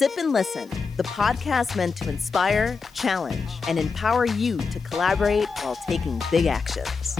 Sip and Listen, the podcast meant to inspire, challenge, and empower you to collaborate while taking big actions.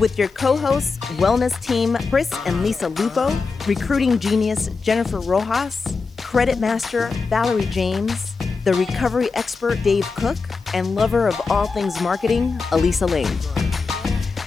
With your co hosts, wellness team Chris and Lisa Lupo, recruiting genius Jennifer Rojas, credit master Valerie James, the recovery expert Dave Cook, and lover of all things marketing, Elisa Lane.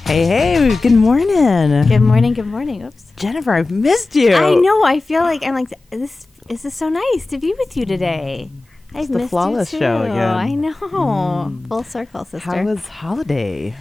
Hey, hey, good morning. Good morning, good morning. Oops. Jennifer, I've missed you. I know. I feel like I'm like this. This is so nice to be with you today. I've the missed flawless you too. show. I know. Full circle, sister. How was holiday?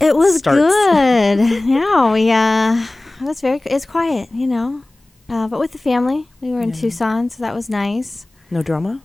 it was starts? good. yeah, we uh, it was very. It's quiet, you know, uh, but with the family. We were in Yeah. Tucson, so that was nice. No drama?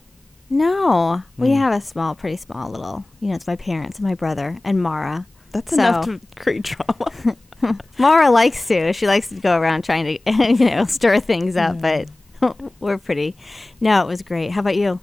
No, we Mm. have a small, pretty small little. You know, it's my parents and my brother and Mara. That's So- enough to create drama. Mara likes to. She likes to go around trying to, you know, stir things up. But we're pretty. No, it was great. How about you?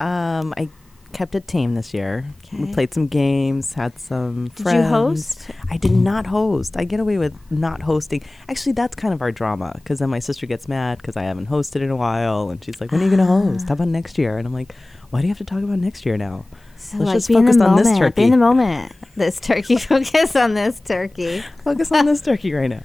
um, I kept it tame this year. We played some games, had some Did friends. you host? I did not host. I get away with not hosting. Actually, that's kind of our drama because then my sister gets mad because I haven't hosted in a while, and she's like, "When are you going to host? How about next year?" And I'm like, "Why do you have to talk about next year now?" So Let's like just be in focus on this moment. Be turkey. in the moment. This turkey. Focus on this turkey. Focus on this turkey right now.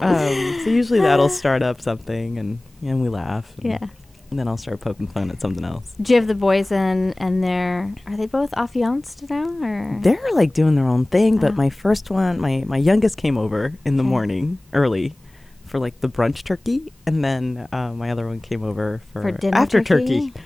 Um, so usually that'll start up something, and and we laugh. And, Yeah. And then I'll start poking fun at something else. Do you have the boys and and their are they both affianced now or They're like doing their own thing, but Oh. my first one, my my youngest came over in the Okay. morning early for like the brunch turkey, and then uh, my other one came over for, For dinner after turkey? turkey.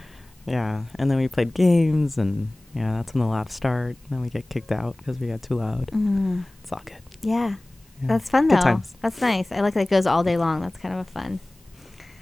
Yeah, and then we played games, and yeah, that's when the laughs start. Then we get kicked out because we got too loud. Mm, It's all good. yeah. Yeah. That's fun Good though. times. That's nice. I like that it goes all day long. That's kind of a fun.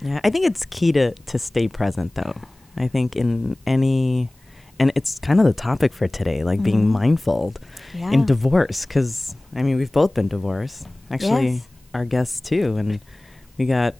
Yeah, I think it's key to to stay present though. I think in any and it's kind of the topic for today, like being Mhm. mindful Yeah. in divorce cuz I mean, we've both been divorced. Actually, Yes. our guests too and we got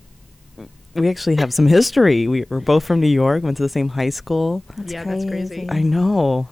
we actually have some history. We were both from New York, went to the same high school. That's Yeah, that's crazy. I know.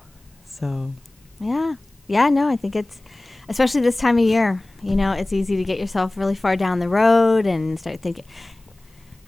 So, Yeah. Yeah, no, I think it's especially this time of year, you know, it's easy to get yourself really far down the road and start thinking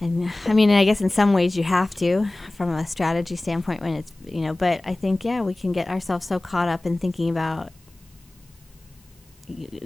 and I mean, I guess in some ways you have to from a strategy standpoint when it's, you know, but I think yeah, we can get ourselves so caught up in thinking about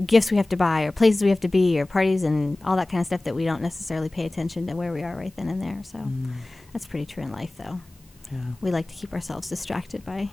gifts we have to buy or places we have to be or parties and all that kind of stuff that we don't necessarily pay attention to where we are right then and there. So mm, that's pretty true in life though. yeah. We like to keep ourselves distracted by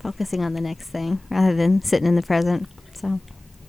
focusing on the next thing rather than sitting in the present. So,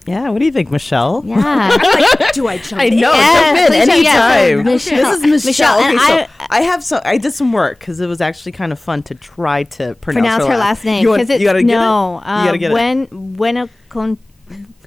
Yeah, what do you think, Michelle? yeah. Do I jump I know. Yes, jump in please jump- yeah, anytime. Michelle- This is Michelle. Michelle, and okay, so I- I, have some. I did some work because it was actually kind of fun to try to pronounce, pronounce her last name You, want, because it's you gotta get no. it. you gotta get it. Uh, when when con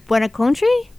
when a country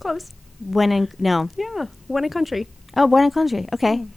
Close. when in no Yeah. When a country. oh when a country okay hmm.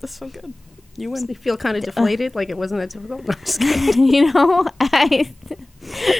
That's so good. You You win. feel kind of deflated, like it wasn't that difficult. No, I'm just kidding. you know I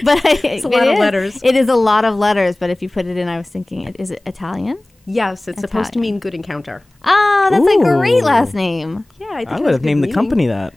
but I, It's a lot of is- letters. it is a lot of letters but if you put it in I was thinking is it Italian yes, it's supposed to mean good encounter. oh that's a great last name Yeah, I think I would have good named the company that.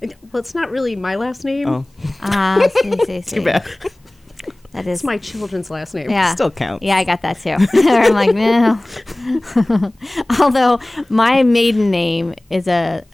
It- Well, it's not really my last name. Oh, ah see, see, see. too bad. That is It's my children's last name. Yeah. Still counts. Yeah, I got that too. I'm like, no. Although my maiden name is a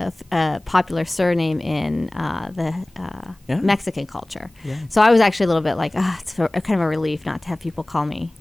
popular surname in uh, the uh, Yeah. Mexican culture. Yeah. So I was actually a little bit like, ah, it's a, a kind of a relief not to have people call me.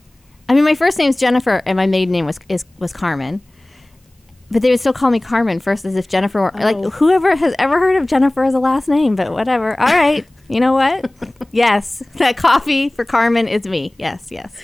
I mean, my first name's Jennifer, and my maiden name was is, was Carmen. But they would still call me Carmen first, as if Jennifer were like Oh. whoever has ever heard of Jennifer as a last name. But whatever. All right, you know what? yes, that coffee for Carmen is me. Yes, yes.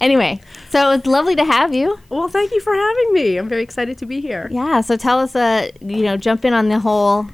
anyway, so it's lovely to have you. Well, thank you for having me. I'm very excited to be here. Yeah. So tell us, uh, you know, jump in on the whole.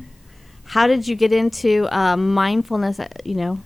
How did you get into uh, mindfulness? uh, You know,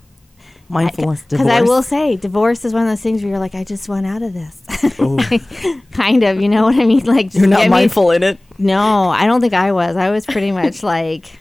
Mindfulness because divorce. I will say, divorce is one of those things where you're like, I just want out of this. Ooh. kind of, you know what I mean? Like, just You're not get me- mindful in it. No, I don't think I was. I was pretty much like,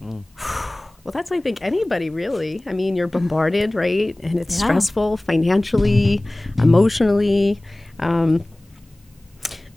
Well, that's I think anybody really. I mean, you're bombarded, right? And it's Yeah. stressful financially, emotionally. Um,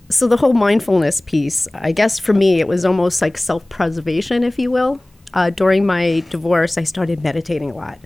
so the whole mindfulness piece, I guess for me, it was almost like self-preservation, if you will. Uh, during my divorce, I started meditating a lot.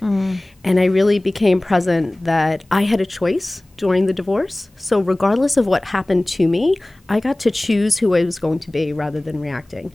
And I really became present that I had a choice during the divorce. So, regardless of what happened to me, I got to choose who I was going to be rather than reacting.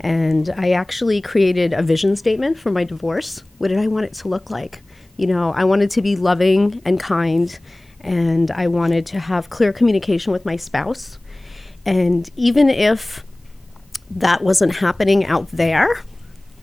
And I actually created a vision statement for my divorce. What did I want it to look like? You know, I wanted to be loving and kind, and I wanted to have clear communication with my spouse. And even if that wasn't happening out there,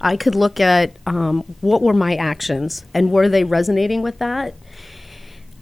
I could look at um, what were my actions and were they resonating with that.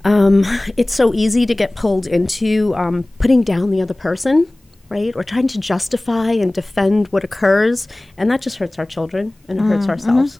Um, it's so easy to get pulled into um, putting down the other person, right? Or trying to justify and defend what occurs, and that just hurts our children and it hurts ourselves.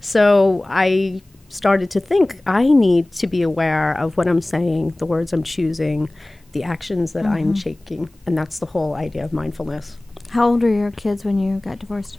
So I started to think I need to be aware of what I'm saying, the words I'm choosing, the actions that I'm taking, and that's the whole idea of mindfulness. How old were your kids when you got divorced?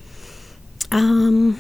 Um,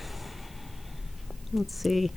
let's see.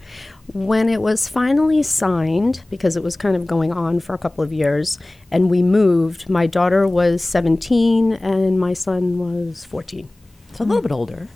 When it was finally signed, because it was kind of going on for a couple of years, and we moved, my daughter was 17 and my son was 14. So a little bit older.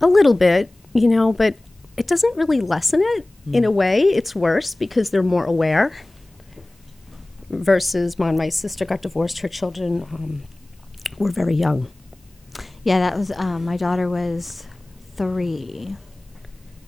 A little bit, you know, but it doesn't really lessen it. In a way, it's worse because they're more aware. Versus when my sister got divorced, her children um, were very young. Yeah, that was um, my daughter was three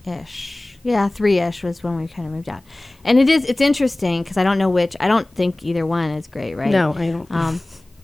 ish. Yeah, three ish was when we kind of moved out. And it is it's interesting because I don't know which. I don't think either one is great, right? No, I don't. Um,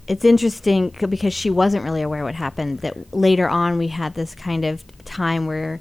it's interesting c- because she wasn't really aware what happened. That later on we had this kind of time where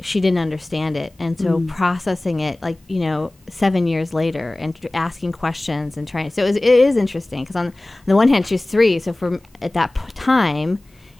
she didn't understand it, and so processing it, like you know, seven years later, and tr- asking questions and trying. So it, was, it is interesting because on, on the one hand she's three, so from at that p- time,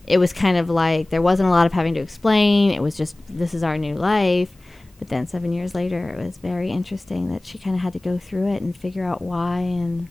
it was kind of like there wasn't a lot of having to explain. It was just this is our new life. But then seven years later, it was very interesting that she kind of had to go through it and figure out why and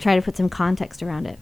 try to put some context around it.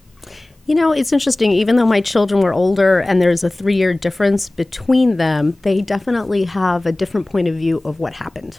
You know, it's interesting. Even though my children were older and there's a three year difference between them, they definitely have a different point of view of what happened.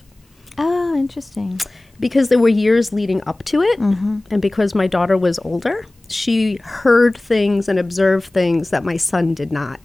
Oh, interesting. Because there were years leading up to it, mm-hmm. and because my daughter was older, she heard things and observed things that my son did not.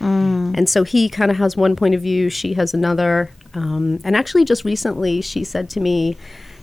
Mm. And so he kind of has one point of view, she has another. Um, and actually, just recently, she said to me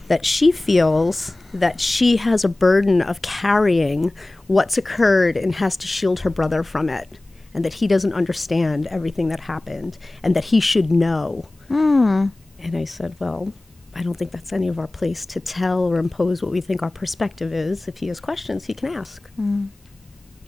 that she feels that she has a burden of carrying what's occurred and has to shield her brother from it, and that he doesn't understand everything that happened, and that he should know. Mm. And I said, Well, I don't think that's any of our place to tell or impose what we think our perspective is. If he has questions, he can ask.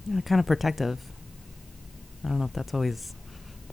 Yeah, kind of protective. I don't know if that's always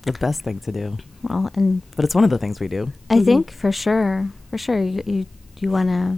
the best thing to do, Well, and but it's one of the things we do. I mm-hmm. think for sure, for sure, you you, you want to,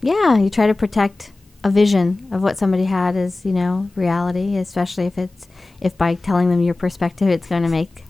yeah, you try to protect a vision of what somebody had as you know reality, especially if it's if by telling them your perspective, it's going to make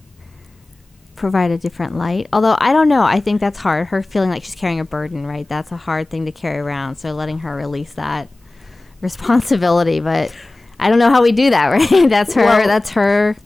provide a different light. Although I don't know, I think that's hard. Her feeling like she's carrying a burden, right? That's a hard thing to carry around. So letting her release that responsibility, but I don't know how we do that, right? that's her. Well- that's her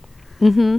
Mm-hmm.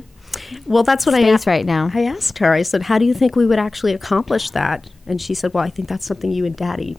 Well, that's what I asked right now. I asked her. I said, "How do you think we would actually accomplish that?" And she said, "Well, I think that's something you and Daddy,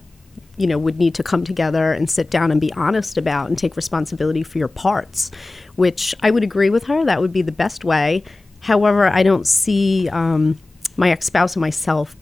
you know, would need to come together and sit down and be honest about and take responsibility for your parts." Which I would agree with her. That would be the best way. However, I don't see um, my ex-spouse and myself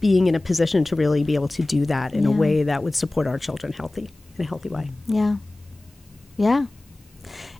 being in a position to really be able to do that in a way that would support our children healthy in a healthy way. Yeah. Yeah.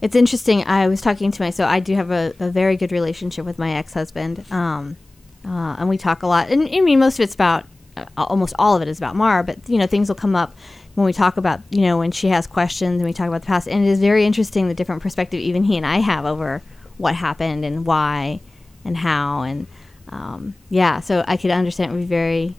It's interesting. I was talking to my, so I do have a, a very good relationship with my ex husband. Um, uh, and we talk a lot. And I mean, most of it's about, uh, almost all of it is about Mara, but, you know, things will come up when we talk about, you know, when she has questions and we talk about the past. And it is very interesting the different perspective even he and I have over what happened and why and how. And um, yeah, so I could understand it would be very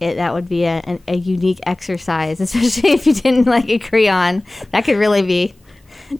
it, that would be a, an, a unique exercise, especially if you didn't like agree on. That could really be.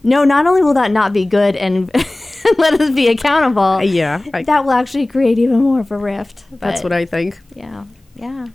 No, not only will that not be good and let us be accountable. Yeah, I- that will actually create even more of a rift. That's what I think. Yeah, yeah.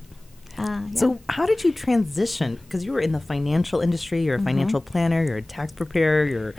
Uh, yeah. So, how did you transition? Because you were in the financial industry, you're a financial planner, you're a tax preparer, you're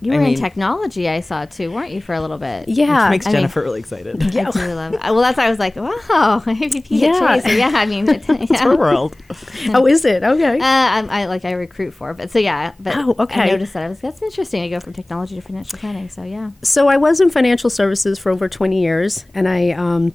You I were in technology, I saw too, weren't you, for a little bit? Yeah. Which makes I mean- Jennifer really excited. Yeah, I do love. uh, Well, that's why I was like, wow, AVP Yeah. yeah. So yeah, I mean, it's, It's yeah. her world. oh, is it? Okay. Uh, I'm, I like I recruit for, but so yeah. But Oh, okay. I noticed that I was that's interesting. I go from technology to financial planning. So yeah. so I was in financial services for over 20 years, and I um,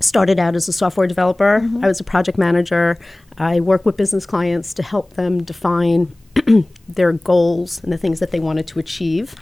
started out as a software developer. I was a project manager. I work with business clients to help them define their goals and the things that they wanted to achieve,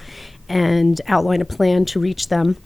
and outline a plan to reach them.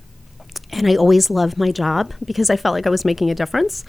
And I always loved my job because I felt like I was making a difference.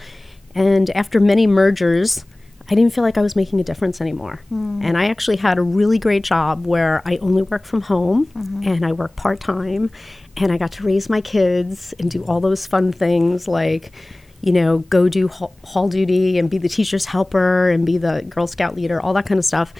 And after many mergers, I didn't feel like I was making a difference anymore. Mm. And I actually had a really great job where I only work from home mm-hmm. and I work part time and I got to raise my kids and do all those fun things like, you know, go do hall, hall duty and be the teacher's helper and be the Girl Scout leader, all that kind of stuff.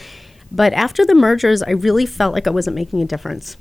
But after the mergers, I really felt like I wasn't making a difference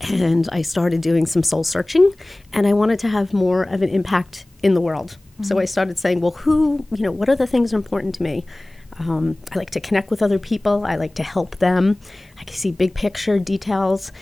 and I started doing some soul searching and I wanted to have more of an impact in the world. So I started saying, well, who, you know, what are the things that are important to me? Um, I like to connect with other people. I like to help them. I can see big picture details.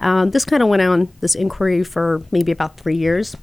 Um, this kind of went on this inquiry for maybe about three years.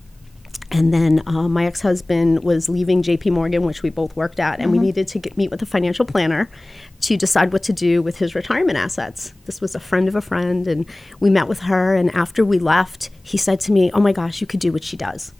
And then uh, my ex husband was leaving JP Morgan, which we both worked at, and we needed to get, meet with a financial planner to decide what to do with his retirement assets. This was a friend of a friend, and we met with her. And after we left, he said to me, Oh my gosh, you could do what she does.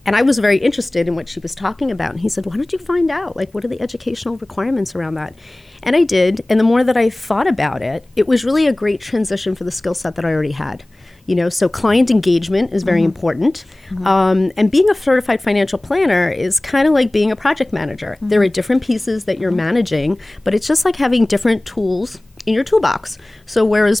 And I was very interested in what she was talking about. And he said, Why don't you find out? Like, what are the educational requirements around that? And I did. And the more that I thought about it, it was really a great transition for the skill set that I already had. You know, so client engagement is very mm-hmm. important. Mm-hmm. Um, and being a certified financial planner is kind of like being a project manager. There mm-hmm. are different pieces that you're managing, but it's just like having different tools in your toolbox. So, whereas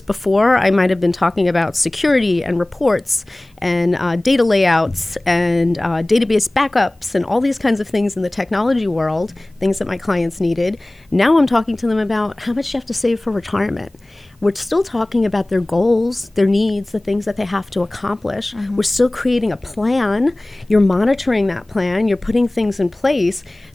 before I might have been talking about security and reports and uh, data layouts and uh, database backups and all these kinds of things in the technology world, things that my clients needed, now I'm talking to them about how much you have to save for retirement. We're still talking about their goals, their needs, the things that they have to accomplish. We're still creating a plan. You're monitoring that plan, you're putting things in place.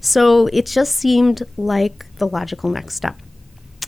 So, it just seemed like the logical next step.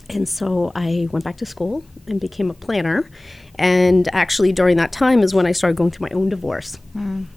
And so I went back to school and became a planner. And actually, during that time is when I started going through my own divorce. Mm.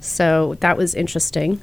So that was interesting.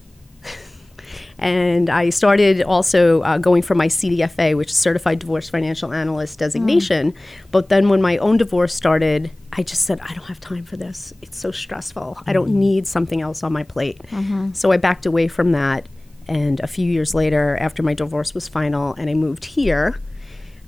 and I started also uh, going for my CDFA, which is Certified Divorce Financial Analyst designation. Mm. But then when my own divorce started, I just said, I don't have time for this. It's so stressful. I don't mm. need something else on my plate. Mm-hmm. So I backed away from that. And a few years later, after my divorce was final and I moved here,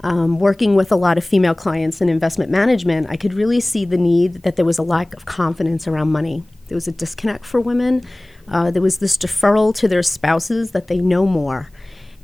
um, working with a lot of female clients in investment management, I could really see the need that there was a lack of confidence around money. There was a disconnect for women. Uh, there was this deferral to their spouses that they know more.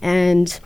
And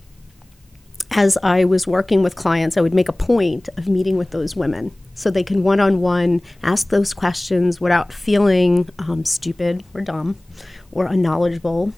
as I was working with clients, I would make a point of meeting with those women so they can one on one ask those questions without feeling um, stupid or dumb or unknowledgeable.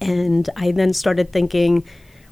And I then started thinking,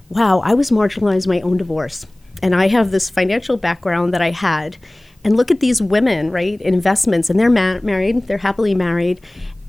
wow, I was marginalized in my own divorce. And I have this financial background that I had. And look at these women, right, in investments, and they're ma- married, they're happily married,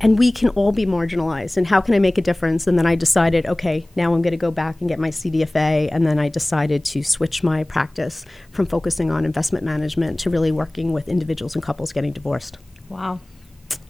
and we can all be marginalized. And how can I make a difference? And then I decided, okay, now I'm going to go back and get my CDFA. And then I decided to switch my practice from focusing on investment management to really working with individuals and couples getting divorced. Wow.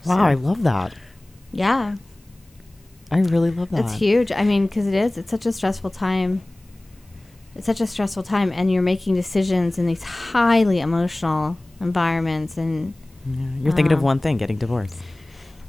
Wow, I love that. Yeah, I really love that. it's huge. I mean, because it is. It's such a stressful time. It's such a stressful time, and you're making decisions in these highly emotional environments, and Yeah, you're thinking of Um, one thing, getting divorced.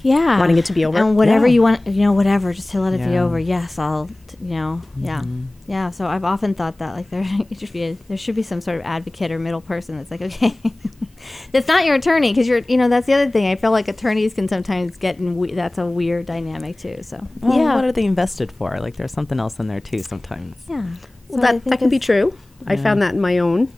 Yeah, Wanting it to be over? and whatever Yeah. you want, you know, whatever, just to let it be over. Yes, I'll, you know, yeah, Mhm. yeah. So I've often thought that like there should be a, there should be some sort of advocate or middle person that's like, okay, that's not your attorney because you're, you know, that's the other thing. I feel like attorneys can sometimes get in. We- that's a weird dynamic too. So Well, Yeah. what are they invested for? Like, there's something else in there too sometimes. yeah, Well, So that, that can be it's- true. I found that in my own.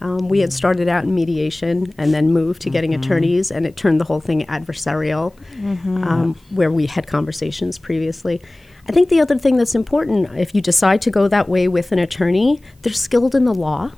Um, we had started out in mediation and then moved to getting attorneys, and it turned the whole thing adversarial, um, where we had conversations previously. I think the other thing that's important, if you decide to go that way with an attorney, they're skilled in the law.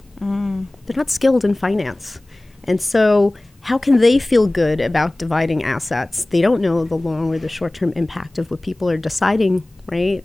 They're not skilled in finance. And so, how can they feel good about dividing assets? They don't know the long or the short term impact of what people are deciding right?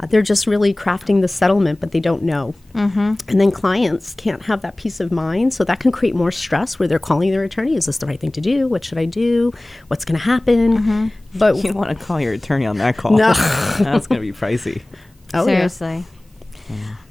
Uh, they're just really crafting the settlement, but they don't know. Mm-hmm. And then clients can't have that peace of mind. So that can create more stress where they're calling their attorney Is this the right thing to do? What should I do? What's going to happen? But You don't want to call your attorney on that call. No. That's going to be pricey. Oh, yeah. Seriously.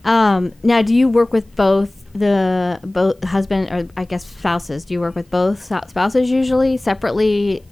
Um, now, do you work with both the both husband or I guess spouses? Do you work with both spouses usually separately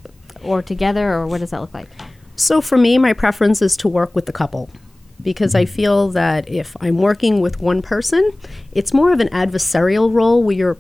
or together, or what does that look like? So for me, my preference is to work with the couple because I mm-hmm. feel that if I'm working with one person, it's more of an adversarial role where you're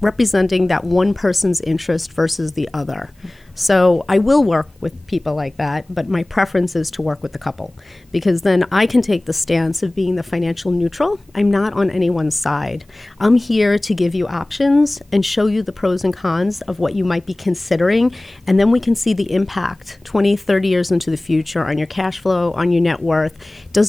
representing that one person's interest versus the other. So I will work with people like that, but my preference is to work with the couple because then I can take the stance of being the financial neutral. I'm not on anyone's side. I'm here to give you options and show you the pros and cons of what you might be considering, and then we can see the impact 20, 30 years into the future on your cash flow, on your net worth. Does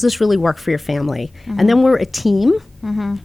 this really work for your family? And mm-hmm. then we're a team mm-hmm.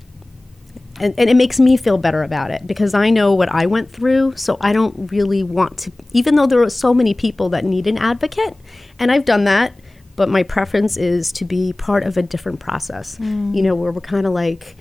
And, and it makes me feel better about it because I know what I went through. So I don't really want to, even though there are so many people that need an advocate, and I've done that, but my preference is to be part of a different process, you mm. know, where we're kind of like,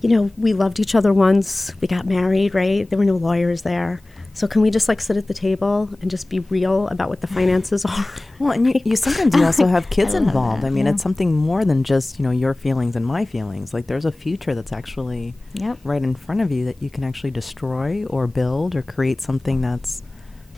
you know, we loved each other once, we got married, right? There were no lawyers there. So can we just like sit at the table and just be real about what the finances are? Well, and you, you sometimes you also have kids I involved. that, I mean, yeah. it's something more than just you know your feelings and my feelings. Like there's a future that's actually Yep. right in front of you that you can actually destroy or build or create something that's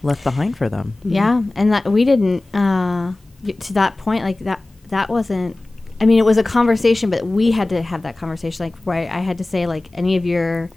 left behind for them. Yeah, and that we didn't uh, to that point like that. That wasn't. I mean, it was a conversation, but we had to have that conversation. Like, right, I had to say like any of your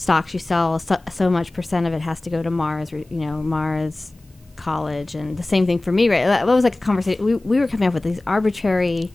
stocks you sell, so, so much percent of it has to go to Mara's. You know, Mara's college, and the same thing for me. Right, that was like a conversation. We we were coming up with these arbitrary.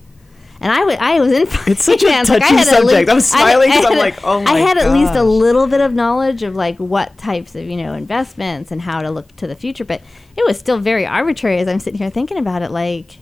And I I was in. It's such a finance, like, I touchy had at subject. I'm smiling I 'cause I'm like, oh I my had at least a little bit of knowledge of like what types of you know investments and how to look to the future, but it was still very arbitrary as I'm sitting here thinking about it. Like,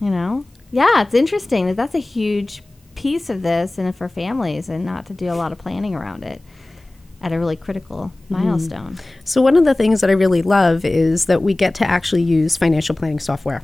you know, yeah, it's interesting that that's a huge piece of this, and for families, and not to do a lot of planning around it at a really critical mm-hmm. milestone. So, one of the things that I really love is that we get to actually use financial planning software.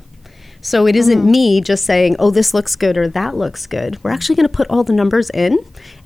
So, it isn't mm-hmm. me just saying, oh, this looks good or that looks good. We're actually going to put all the numbers in,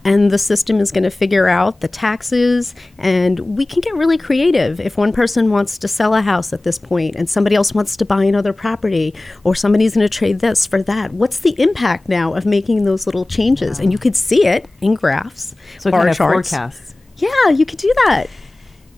and the system is going to figure out the taxes. And we can get really creative. If one person wants to sell a house at this point and somebody else wants to buy another property, or somebody's going to trade this for that, what's the impact now of making those little changes? And you could see it in graphs, So it bar kind of charts. forecasts. Yeah, you could do that.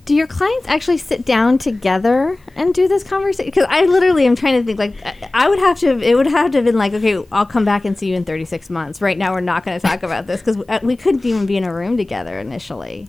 Do your clients actually sit down together and do this conversation? Because I literally am trying to think like I- I would have to. Have, it would have to have been like, okay, I'll come back and see you in 36 months. Right now, we're not going to talk about this because we couldn't even be in a room together initially.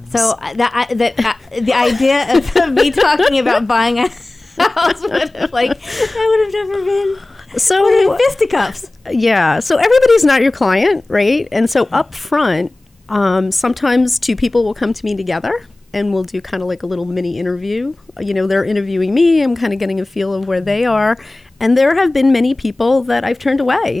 So uh, that I- that uh, the idea of, me talking about buying a house would have like that would have never been. So fisticuffs. Yeah. So everybody's not your client, right? And so up front, um, sometimes two people will come to me together and we'll do kind of like a little mini interview. You know, they're interviewing me, I'm kind of getting a feel of where they are. And there have been many people that I've turned away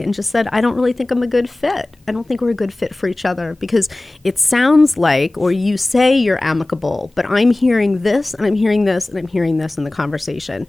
and just said, I don't really think I'm a good fit. I don't think we're a good fit for each other because it sounds like, or you say you're amicable, but I'm hearing this and I'm hearing this and I'm hearing this in the conversation.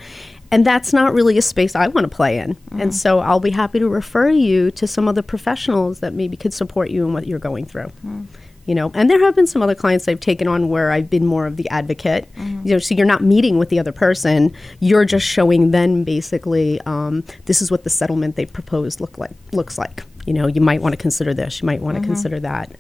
And that's not really a space I want to play in. And mm-hmm. so I'll be happy to refer you to some other professionals that maybe could support you in what you're going through. Mm-hmm. You know, and there have been some other clients I've taken on where I've been more of the advocate. Mm-hmm. You know, so you're not meeting with the other person; you're just showing them basically um, this is what the settlement they proposed look like looks like. You know, you might want to consider this, you might want to consider that,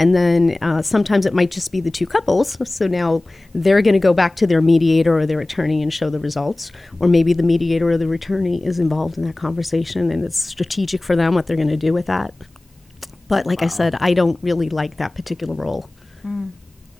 and then uh, sometimes it might just be the two couples. So now they're going to go back to their mediator or their attorney and show the results, or maybe the mediator or the attorney is involved in that conversation and it's strategic for them what they're going to do with that. But like I said, I don't really like that particular role hmm.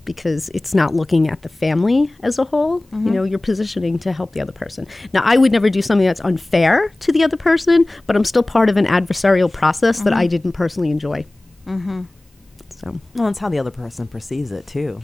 because it's not looking at the family as a whole. You mm-hmm. know, you're positioning to help the other person. Now, I would never do something that's unfair to the other person, but I'm still part of an adversarial process that mm-hmm. I didn't personally enjoy. Mm-hmm. So, Well, it's how the other person perceives it too.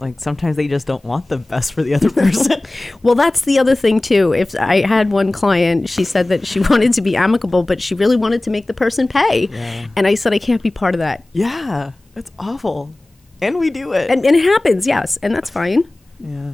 Like sometimes they just don't want the best for the other person. well, that's the other thing too. If I had one client, she said that she wanted to be amicable, but she really wanted to make the person pay, Yeah. and I said I can't be part of that. yeah, that's awful. And we do it. And, and it happens, yes, and that's fine. yeah.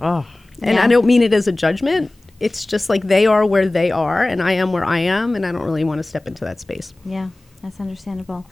Oh. And Yeah. I don't mean it as a judgment. it's just like they are where they are, and I am where I am, and I don't really want to step into that space. Yeah, that's understandable.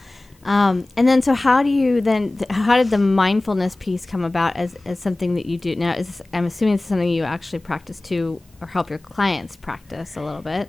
Um, and then, so how do you then? Th- how did the mindfulness piece come about as, as something that you do now? Is I'm assuming it's something you actually practice too, or help your clients practice a little bit.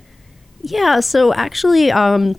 Yeah, so actually, um,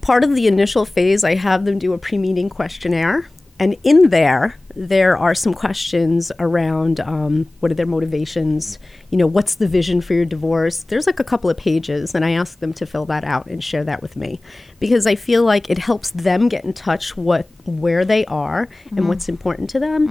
part of the initial phase, I have them do a pre meeting questionnaire. And in there, there are some questions around um, what are their motivations? You know, what's the vision for your divorce? There's like a couple of pages, and I ask them to fill that out and share that with me because I feel like it helps them get in touch what where they are and what's important to them.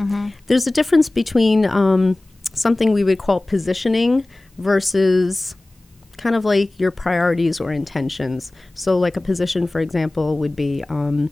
There's a difference between um, something we would call positioning versus kind of like your priorities or intentions. So, like a position, for example, would be um,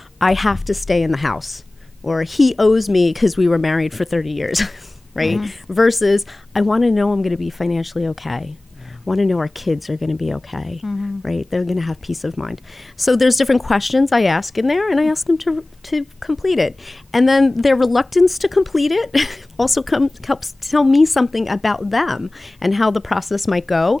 I have to stay in the house, or he owes me because we were married for 30 years, right? Mm-hmm. Versus I want to know I'm going to be financially okay. I Want to know our kids are going to be okay, mm-hmm. right? They're going to have peace of mind. So there's different questions I ask in there, and I ask them to to complete it. And then their reluctance to complete it also comes helps tell me something about them and how the process might go,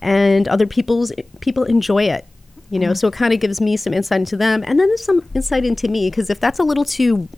and other people's people enjoy it. You know, mm-hmm. so it kind of gives me some insight into them, and then there's some insight into me because if that's a little too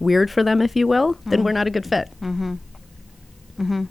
weird for them, if you will, then we're not a good fit. Mm-hmm. Mm-hmm.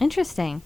Interesting.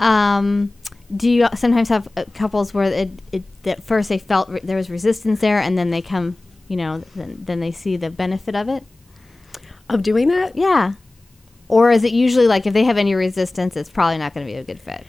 Um, do you sometimes have uh, couples where it, it at first they felt re- there was resistance there, and then they come, you know, then, then they see the benefit of it? Of doing that, Yeah. Or is it usually like if they have any resistance, it's probably not going to be a good fit?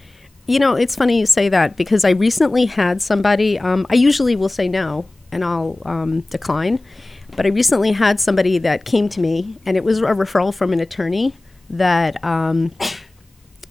You know, it's funny you say that because I recently had somebody, um, I usually will say no and I'll um, decline, but I recently had somebody that came to me and it was a referral from an attorney that. Um,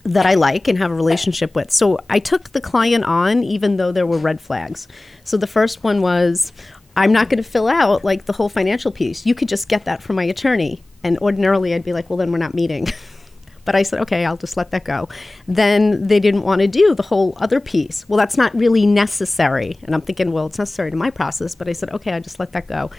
that I like and have a relationship with. So I took the client on even though there were red flags. So the first one was I'm not going to fill out like the whole financial piece. You could just get that from my attorney. And ordinarily I'd be like, well, then we're not meeting. but I said, okay, I'll just let that go. Then they didn't want to do the whole other piece. Well, that's not really necessary. And I'm thinking, well, it's necessary to my process. But I said, okay, I just let that go.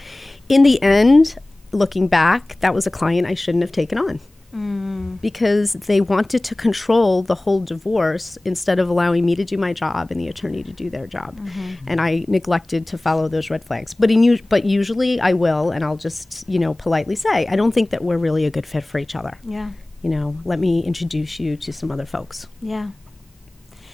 In the end, looking back, that was a client I shouldn't have taken on mm. because they wanted to control the whole divorce instead of allowing me to do my job and the attorney to do their job. Mm-hmm. And I neglected to follow those red flags. But in but usually I will, and I'll just you know politely say I don't think that we're really a good fit for each other. Yeah. You know, let me introduce you to some other folks. Yeah.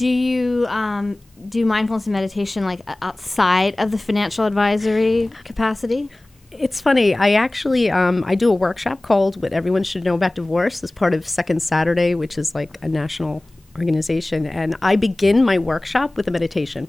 Do you um, do mindfulness and meditation like outside of the financial advisory capacity? It's funny. I actually um, I do a workshop called "What Everyone Should Know About Divorce" as part of Second Saturday, which is like a national organization, and I begin my workshop with a meditation.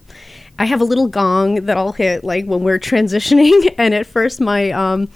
I have a little gong that I'll hit like when we're transitioning, and at first my um,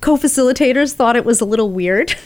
co-facilitators thought it was a little weird.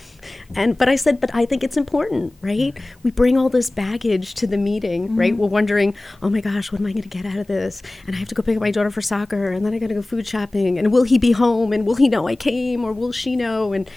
And but I said, but I think it's important, right? We bring all this baggage to the meeting, right? We're wondering, oh my gosh, what am I going to get out of this? And I have to go pick up my daughter for soccer, and then I got to go food shopping, and will he be home? And will he know I came, or will she know? And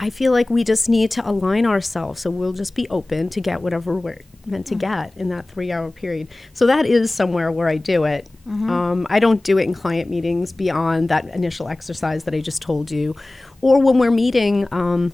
I feel like we just need to align ourselves, so we'll just be open to get whatever we're meant to get in that three-hour period. So that is somewhere where I do it. Um, I don't do it in client meetings beyond that initial exercise that I just told you, or when we're meeting. Um,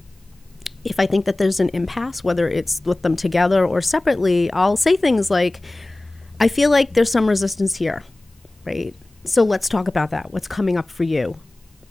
if I think that there's an impasse, whether it's with them together or separately, I'll say things like, I feel like there's some resistance here, right? So let's talk about that. What's coming up for you,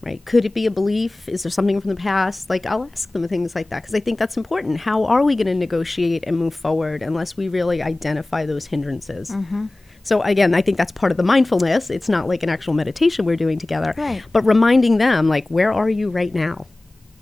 right? Could it be a belief? Is there something from the past? Like, I'll ask them things like that because I think that's important. How are we going to negotiate and move forward unless we really identify those hindrances? Mm-hmm. So again, I think that's part of the mindfulness. It's not like an actual meditation we're doing together, Right. but reminding them like, where are you right now?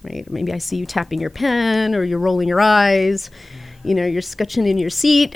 Right? Maybe I see you tapping your pen or you're rolling your eyes. You know, you're scutching in your seat.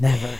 Never.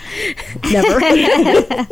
Never.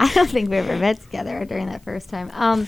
I don't think we ever met together during that first time. Um,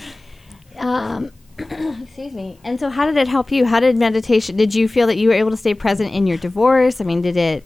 um, excuse me. And so, how did it help you? How did meditation? Did you feel that you were able to stay present in your divorce? I mean, did it?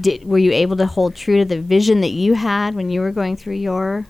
Did were you able to hold true to the vision that you had when you were going through your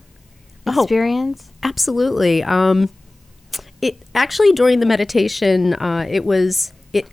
Oh. experience? Absolutely. Um, it actually during the meditation, uh, it was it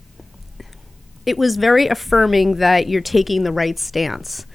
it was very affirming that you're taking the right stance.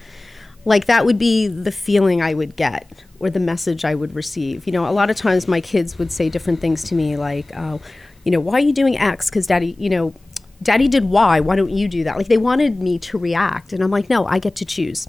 Like that would be the feeling I would get or the message I would receive. You know, a lot of times my kids would say different things to me, like, uh, you know, why are you doing X? Because daddy, you know, Daddy did Y. Why don't you do that? Like they wanted me to react, and I'm like, no, I get to choose.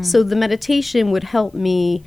So the meditation would help me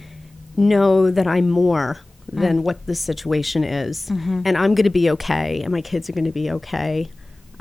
know that I'm more Mm-hmm. than what the situation is, mm-hmm. and I'm going to be okay, and my kids are going to be okay.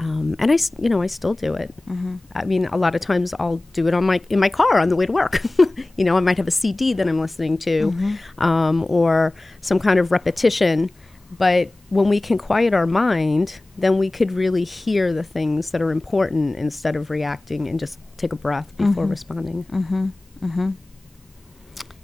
Um, and I, you know, I still do it. Mm-hmm. I mean, a lot of times I'll do it on my in my car on the way to work. you know, I might have a CD that I'm listening to, um, or some kind of repetition. But when we can quiet our mind, then we could really hear the things that are important instead of reacting and just take a breath before responding.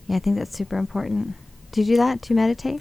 Yeah, I think that's super important. Do you do that? Do you meditate?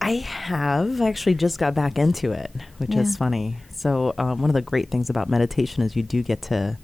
I have I actually just got back into it, which Yeah. is funny. So um, one of the great things about meditation is you do get to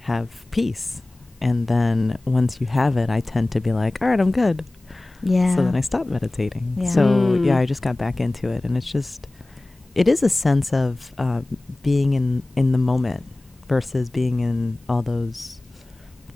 have peace, and then once you have it, I tend to be like, all right, I'm good. Yeah. So then I stop meditating. Yeah. So Mm. yeah, I just got back into it, and it's just, it is a sense of uh, being in in the moment versus being in all those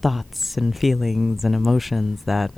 thoughts and feelings and emotions that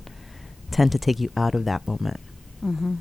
tend to take you out of that moment. mm-hmm.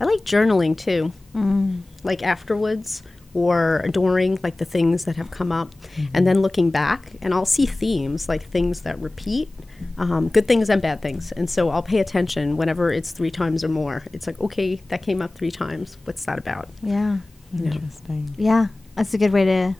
I like journaling too. Mm. like afterwards or during like the things that have come up and then looking back and i'll see themes like things that repeat um, good things and bad things and so i'll pay attention whenever it's three times or more it's like okay that came up three times what's that about Yeah. Interesting. Yeah. That's a good way to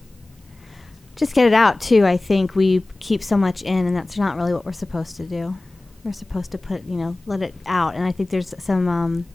just get it out too. I think we keep so much in and that's not really what we're supposed to do. We're supposed to put, you know, let it out. And I think there's some um,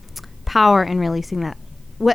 power in releasing that.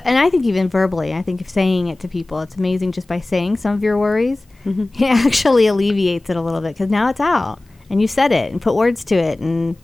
And I think even verbally, I think if saying it to people, it's amazing just by saying some of your worries, Mhm. it actually alleviates it a little bit because now it's out and you said it and put words to it. And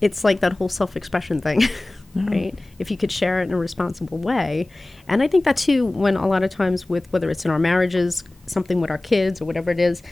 it's like that whole self-expression thing right if you could share it in a responsible way and i think that too when a lot of times with whether it's in our marriages something with our kids or whatever it is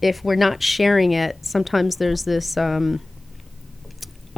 if we're not sharing it sometimes there's this um,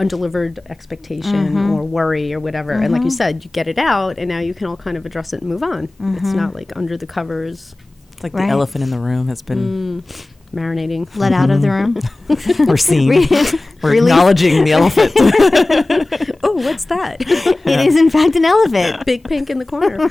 undelivered expectation mm-hmm. or worry or whatever. And like you mm-hmm. said you get it out and now you can all kind of address it and move on. It's mm-hmm. not like under the covers. It's like Right. the elephant in the room has been mm. marinating. Let out of the room. we're seeing we're release- acknowledging the elephant. oh what's that? It is, in fact, an elephant. big pink in the corner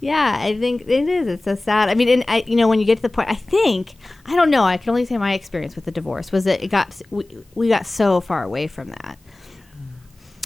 Yeah, I think it is. It's so sad. I mean, and I, you know, when you get to the point, I think I don't know. I can only say my experience with the divorce was that it got we, we got so far away from that,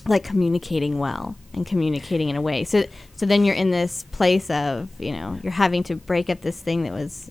like communicating well and communicating in a way. So so then you're in this place of you know you're having to break up this thing that was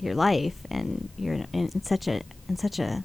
your life, and you're in, in such a in such a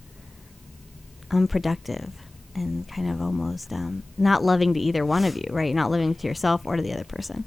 unproductive and kind of almost um, not loving to either one of you, right? You're not loving to yourself or to the other person.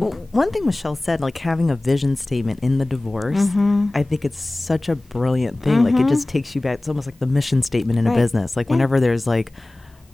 Well, one thing Michelle said, like having a vision statement in the divorce, Mhm. I think it's such a brilliant thing. Like it Mhm. just takes you back. It's almost like the mission statement in Right. a business. Like Yeah. whenever there's like,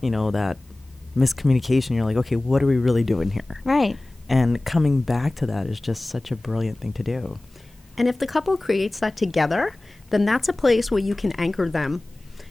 you know, that miscommunication, you're like, okay, what are we really doing here? Right. And coming back to that is just such a brilliant thing to do. And if the couple creates that together, then that's a place where you can anchor them.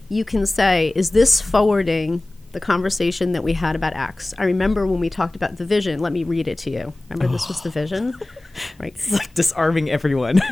You can say, is this forwarding the conversation that we had about X? I remember when we talked about the vision. Let me read it to you. Remember, this was the vision? Right. It's like disarming everyone.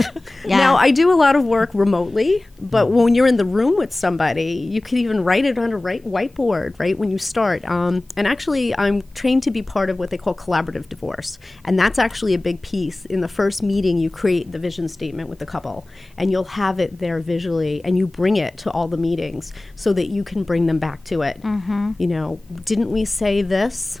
Yeah. Now, I do a lot of work remotely, but when you're in the room with somebody, you can even write it on a right whiteboard, right, when you start. Um, and actually, I'm trained to be part of what they call collaborative divorce. And that's actually a big piece. In the first meeting, you create the vision statement with the couple, and you'll have it there visually, and you bring it to all the meetings so that you can bring them back to it. Mm-hmm. You know, didn't we say this,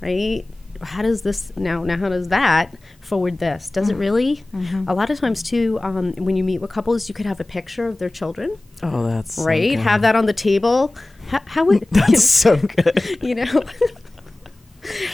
right? How does this now now how does that forward this? Does it really? A lot of times too um, when you meet with couples you could have a picture of their children. Oh, that's so right? good. have that on the table. How, how would That's so good. you know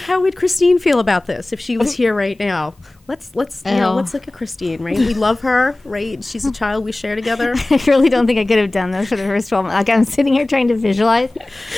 how would christine feel about this if she was here right now let's let's you know let's look at christine right we love her right she's a child we share together I really don't think I could have done this for the first 12 months. Like, I'm sitting here trying to visualize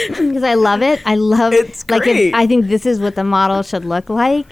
because I love it. I love It's like great. I think this is what the model should look like.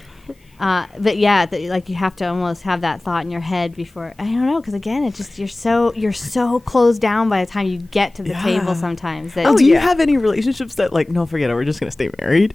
Uh, but yeah, the, like you have to almost have that thought in your head before. I don't know because again, it just you're so you're so closed down by the time you get to the Yeah. table. Sometimes that Oh, do you yeah. have any relationships that like no, forget it, we're just gonna stay married?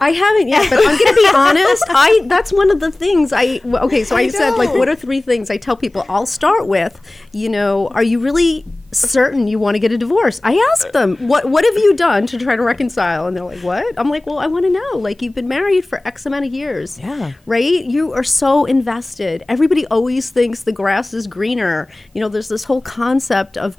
I haven't yet, but I'm going to be honest. I that's one of the things I okay. So I, said like, what are three things I tell people? I'll start with, you know, are you really certain you want to get a divorce? I ask them, what what have you done to try to reconcile? And they're like, what? I'm like, well, I want to know. Like, you've been married for X amount of years, Yeah. right? You are so invested. Everybody always thinks the grass is greener. You know, there's this whole concept of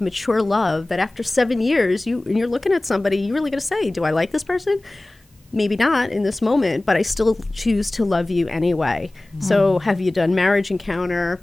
mature love that after seven years, you and you're looking at somebody, you're really going to say, do I like this person? Maybe not in this moment, but I still choose to love you anyway. So, have you done marriage encounter?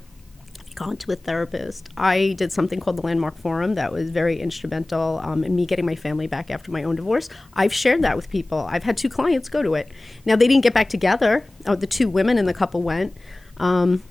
Have you Gone to a therapist. I did something called the Landmark Forum that was very instrumental um, in me getting my family back after my own divorce. I've shared that with people. I've had two clients go to it. Now they didn't get back together. Oh, the two women in the couple went, um,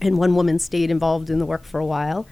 and one woman stayed involved in the work for a while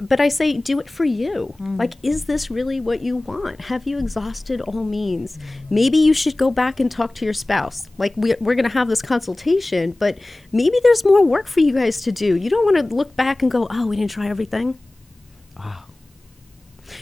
but I say, do it for you. Hmm. Like, is this really what you want? Have you exhausted all means? Maybe you should go back and talk to your spouse. Like, we, we're going to have this consultation, but maybe there's more work for you guys to do. You don't want to look back and go, oh, we didn't try everything. Wow.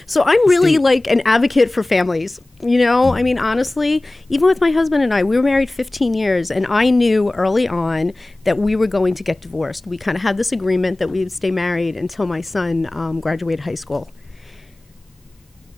So I'm really like an advocate for families. You know, I mean, honestly, even with my husband and I, we were married 15 years, and I knew early on that we were going to get divorced. We kind of had this agreement that we would stay married until my son um, graduated high school.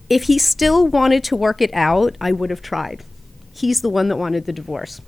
If he still wanted to work it out, I would have tried. He's the one that wanted the divorce.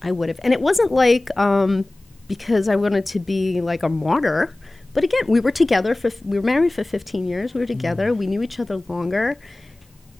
I would have. And it wasn't like um, because I wanted to be like a martyr. But again, we were together for we were married for 15 years. We were together. We knew each other longer.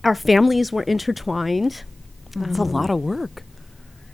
Our families were intertwined. That's a lot of work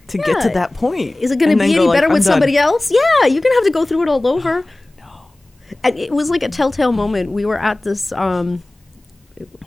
to get to that point. Is it going to be any like, better "I'm with done." somebody else? Yeah, you're going to have to go through it all over. No. And it was like a telltale moment. We were at this. Um,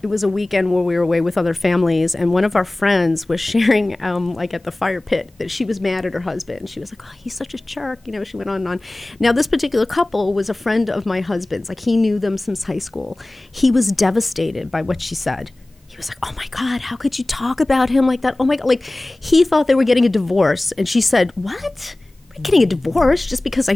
it- was a weekend where we were away with other families, and one of our friends was sharing, um, like at the fire pit, that she was mad at her husband. She was like, "Oh, he's such a jerk," you know. She went on and on. Now, this particular couple was a friend of my husband's. Like he knew them since high school. He was devastated by what she said. He was like, "Oh my God, how could you talk about him like that? Oh my God!" Like he thought they were getting a divorce, and she said, "What?" We're not getting a divorce just because I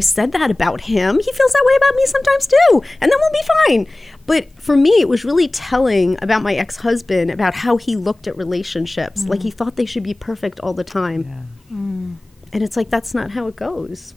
said that about him. He feels that way about me sometimes too, and then we'll be fine. But for me, it was really telling about my ex husband, about how he looked at relationships. Like he mm. thought they should be perfect all the time. Yeah. Mm. And it's like, that's not how it goes.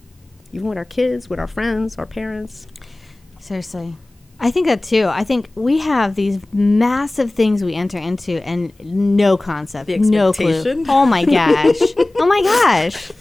Even with our kids, with our friends, our parents. Seriously. I think that too. I think we have these massive things we enter into and no concept, The no clue. Oh my gosh. oh my gosh.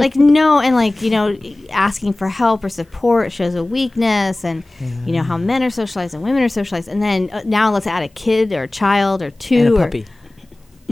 Like no and like, you know, asking for help or support shows a weakness and you know how men are socialized and women are socialized and then uh, now let's add a kid or a child or two And a or- puppy.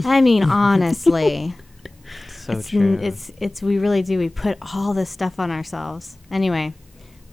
I mean honestly. So it's, true. n- it's it's we really do we put all this stuff on ourselves anyway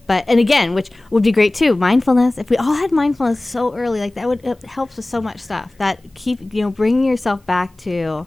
but and again which would be great too mindfulness if we all had mindfulness so early like that would it helps with so much stuff that keep you know bringing yourself back to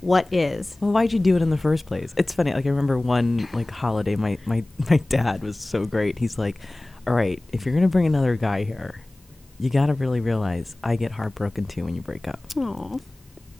what is Well, why'd you do it in the first place? It's funny. Like I remember one like holiday. My my my dad was so great. He's like, "All right, if you're gonna bring another guy here, you gotta really realize I get heartbroken too when you break up." Oh.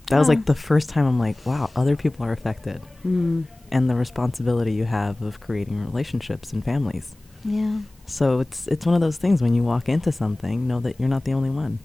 That was like the first time I'm like, "Wow, other people are affected," Mm. and the responsibility you have of creating relationships and families. yeah So it's it's one of those things when you walk into something, know that you're not the only one.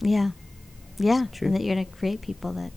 yeah yeah True. and that you're gonna create people that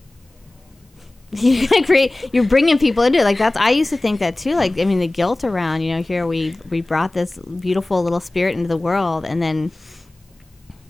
you're gonna create you're bringing people into it like that's i used to think that too like i mean the guilt around you know here we we brought this beautiful little spirit into the world and then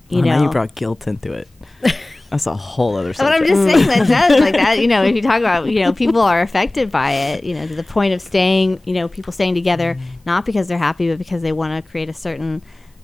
you Oh, know now you brought guilt into it. That's a whole other But I'm just saying that does like that. You know, if you talk about you know people are affected by it, you know, to the point of staying, you know, people staying together not because they're happy, but because they want to create a certain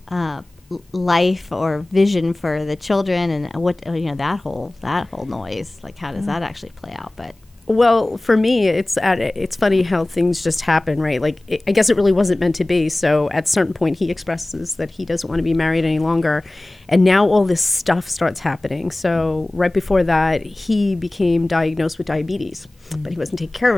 uh, life or vision for the children, and what uh, you know that whole that whole noise. Like, how does that actually play out? But Well, for me, it's at it's funny how things just happen, right? Like it, I guess it really wasn't meant to be. So at a certain point, he expresses that he doesn't want to be married any longer, and now all this stuff starts happening. So right before that, he became diagnosed with diabetes, but he wasn't taking care of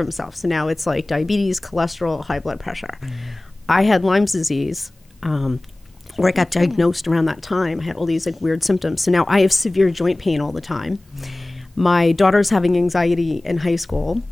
himself. So now it's like diabetes, cholesterol, high blood pressure. I had Lyme's disease. Um, where I got diagnosed around that time, I had all these like weird symptoms. So now I have severe joint pain all the time. My daughter's having anxiety in high school.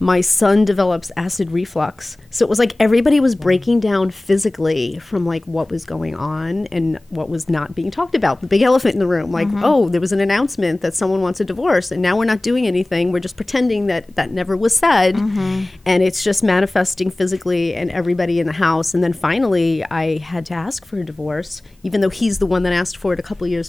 My son develops acid reflux. So it was like everybody was breaking down physically from like what was going on and what was not being talked about. The big elephant in the room. Like, mm-hmm. oh, there was an announcement that someone wants a divorce and now we're not doing anything. We're just pretending that that never was said. Mm-hmm. And it's just manifesting physically and everybody in the house. And then finally, I had to ask for a divorce, even though he's the one that asked for it a couple years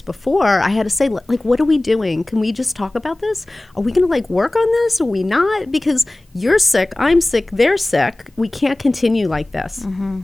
before. I had to say, like, what are we doing? Can we just talk about this? Are we going to like work on this? Are we not? Because you're sick, I'm sick, they're sick. We can't continue like this. Mm-hmm.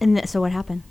And th- so what happened?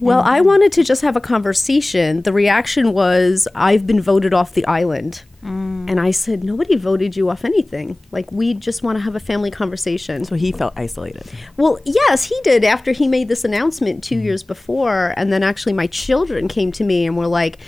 Well, I wanted to just have a conversation. The reaction was, I've been voted off the island. Mm. And I said, nobody voted you off anything. Like, we just want to have a family conversation. So he felt isolated. Well, yes, he did after he made this announcement 2 mm-hmm. years before. And then actually, my children came to me and were like,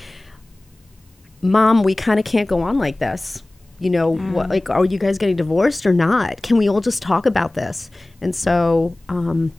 Mom, we kind of can't go on like this. You know, what, like, are you guys getting divorced or not? Can we all just talk about this? And so, um,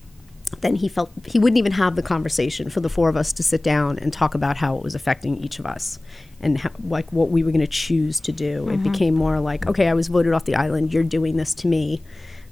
then he felt he wouldn't even have the conversation for the four of us to sit down and talk about how it was affecting each of us and how, like what we were going to choose to do. It became more like, okay, I was voted off the island. You're doing this to me.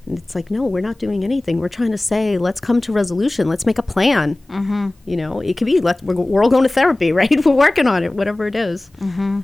And it's like, no, we're not doing anything. We're trying to say, let's come to resolution. Let's make a plan. Mm-hmm. You know, it could be, let we're, we're all going to therapy, right? We're working on it, whatever it is. Mm-hmm.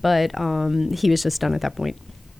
But um, he was just done at that point.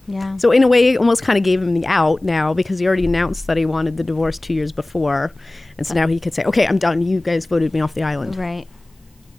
Yeah. So in a way, it almost kind of gave him the out now because he already announced that he wanted the divorce two years before, and so now he could say, "Okay, I'm done. You guys voted me off the island." right.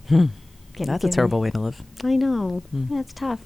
Hmm. Get- That's a give terrible way to live. I know. Yeah, tough.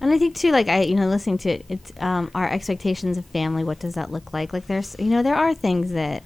And I think too, like I, you know, listening to it, it's um, our expectations of family. What does that look like? Like there's, you know, there are things that.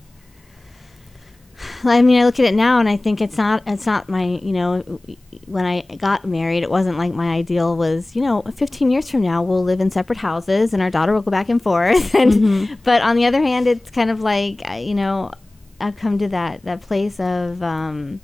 I mean, I look at it now, and I think it's not. It's not my. You know, when I got married, it wasn't like my ideal was. You know, 15 years from now, we'll live in separate houses, and our daughter will go back and forth. And but on the other hand, it's kind of like you know, I've come to that that place of. Um,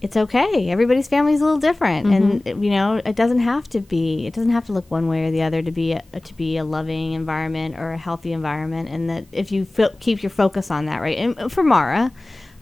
it's okay. Everybody's family is a little different, and you know it doesn't have to be. It doesn't have to look one way or the other to be a, to be a loving environment or a healthy environment. And that if you fo- keep your focus on that, right? And for Mara,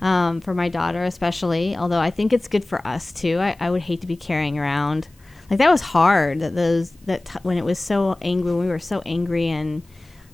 um, for my daughter especially, although I think it's good for us too. I, I would hate to be carrying around like that was hard. That those that t- when it was so angry, when we were so angry and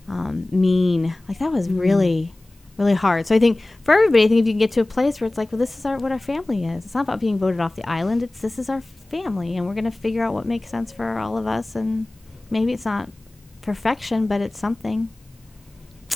um, mean, like that was really really hard. So I think for everybody, I think if you can get to a place where it's like, well, this is our what our family is. It's not about being voted off the island. It's this is our family, and we're gonna figure out what makes sense for all of us. And maybe it's not perfection, but it's something.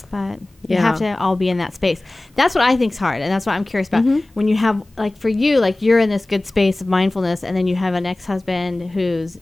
But you have to all be in that space. That's what I think's hard, and that's what I'm curious about. Mm-hmm. When you have like for you, like you're in this good space of mindfulness, and then you have an ex-husband who's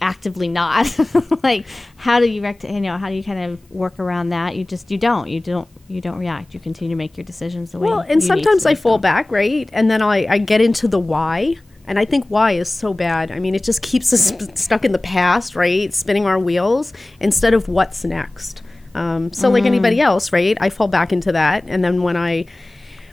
actively not like how do you rect you know how do you kind of work around that you just you don't you don't you don't react you continue to make your decisions the way Well, and sometimes I fall them. back, right? And then I, I get into the why. And I think why is so bad. I mean, it just keeps us sp- stuck in the past, right? Spinning our wheels instead of what's next. Um, so, like anybody else, right? I fall back into that. And then when I,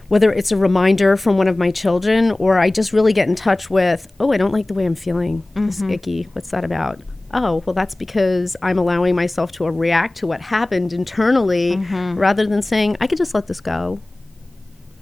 whether it's a reminder from one of my children or I just really get in touch with, oh, I don't like the way I'm feeling. It's icky. What's that about? Oh, well, that's because I'm allowing myself to react to what happened internally rather than saying, I could just let this go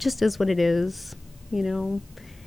just is what it is, you know.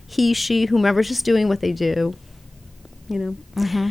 He, she, whomever's just doing what they do, you know. Mm-hmm.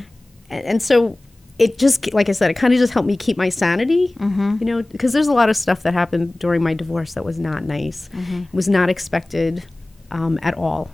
And, and so it just, like I said, it kind of just helped me keep my sanity, Mm-hmm. you know, because there's a lot of stuff that happened during my divorce that was not nice, Mm-hmm. was not expected um, at all.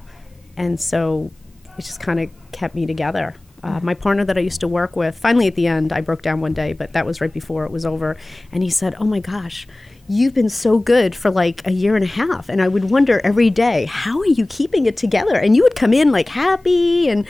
And so it just kind of kept me together. Uh, my partner that I used to work with, finally at the end, I broke down one day, but that was right before it was over. And he said, Oh my gosh, you've been so good for like a year and a half. And I would wonder every day, how are you keeping it together? And you would come in like happy and,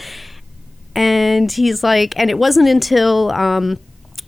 and he's like, and it wasn't until um,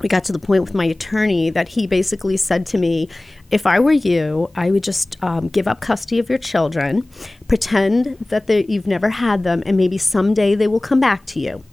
we got to the point with my attorney that he basically said to me, if I were you, I would just um, give up custody of your children, pretend that they, you've never had them, and maybe someday they will come back to you.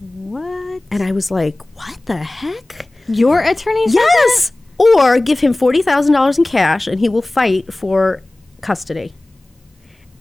what And I was like, what the heck? your attorney Yes! Or give him $40,000 in cash and he will fight for custody.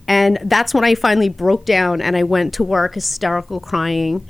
And that's when I finally broke down and I went to work hysterical crying.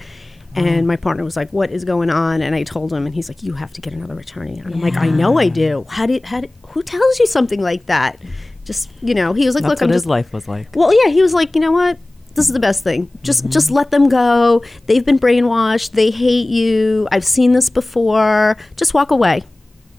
And mm-hmm. my partner was like, "What is going on?" And I told him, and he's like, "You have to get another attorney." And I'm like, "I know I do. How did? How did? Who tells you something like that?" Just you know, he was like, That's "Look, what I'm his just life was like. well, yeah, he was like, you know what? this is the best thing. Just mm-hmm. just let them go. They've been brainwashed. They hate you. I've seen this before. Just walk away.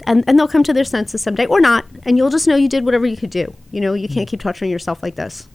And, and they'll come to their senses someday or not and you'll just know you did whatever you could do you know you can't mm-hmm. keep torturing yourself like this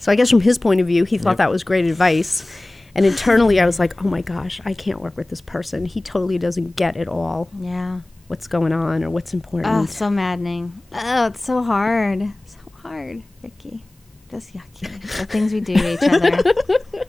so i guess from his point of view he thought Yep. that was great advice and internally i was like oh my gosh i can't work with this person he totally doesn't get it all Yeah. what's going on or what's important Oh, so maddening. Oh, it's so hard. So hard, Vicky. Just yucky. the things we do to each other.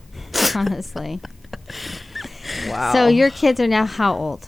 Honestly. Wow. So your kids are now how old?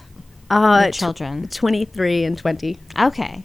uh, Your tw- children. 23 and 20 Okay.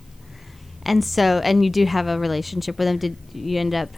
And so, and you do have a relationship with them. Did you end up?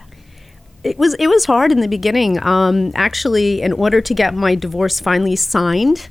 It was it was hard in the beginning. Um, actually, in order to get my divorce finally signed,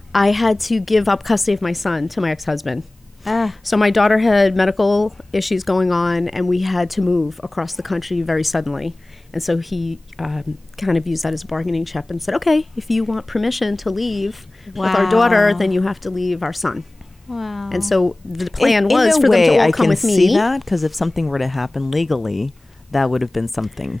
I had to give up custody of my son to my ex husband. Ah, So my daughter had medical issues going on, and we had to move across the country very suddenly. And so he um, kind of used that as a bargaining chip and said, "Okay, if you want permission to leave with our daughter, then you have to leave our son." wow. And so the plan In- in was a for way, them to all I come can with see that because if something were to happen legally, that would have been something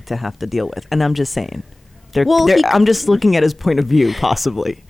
to have to deal with. And I'm just saying, they're, Well, they're- he- I'm just looking at his point of view, possibly.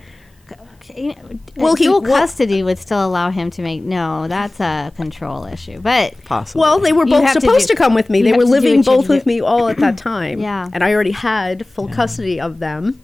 Okay, Well, well, he- dual well- custody would still allow him to make. No, that's a control issue. But Possibly. Well, they were both have to supposed do- to, come with me. They were living what you have both with do. me all at that time. Yeah. And I already had full custody of them,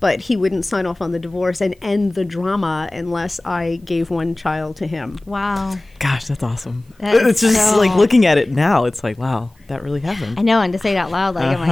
but he wouldn't sign off on the divorce and end the drama unless I gave one child to him. wow, Gosh, that's awesome. That is it's just so- like looking at it now. It's like, wow, that really happened. I know, and to say it out loud, like Uh-huh.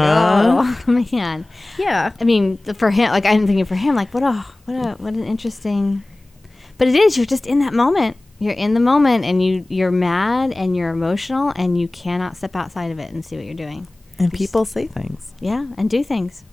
I'm like, oh man. Yeah. I mean, for him, like I'm thinking for him, like what a what a what an interesting. But it is. You're just in that moment. You're in the moment, and you you're mad and you're emotional, and you cannot step outside of it and see what you're doing. and people say things. Yeah, and do things.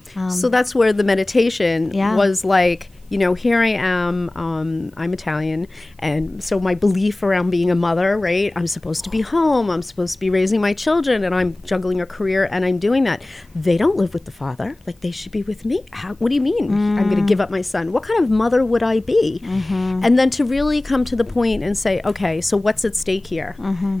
Um, so that's where the meditation Yeah. was like, you know, here I am, um, I'm Italian, and so my belief around being a mother, right? I'm supposed to be home, I'm supposed to be raising my children, and I'm juggling a career, and I'm doing that. They don't live with the father, like they should be with me. How, what do you mean? I'm going to give up my son? What kind of mother would I be? Mm-hmm. And then to really come to the point and say, okay, so what's at stake here? Mm-hmm.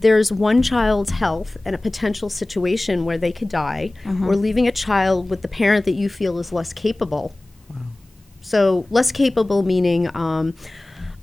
There's one child's health and a potential situation where they could die, mm-hmm. or leaving a child with the parent that you feel is less capable. So less capable meaning um,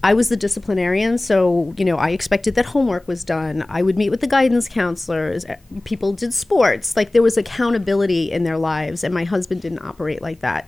I was the disciplinarian, so you know I expected that homework was done. I would meet with the guidance counselors. eh, People did sports, like there was accountability in their lives, and my husband didn't operate like that.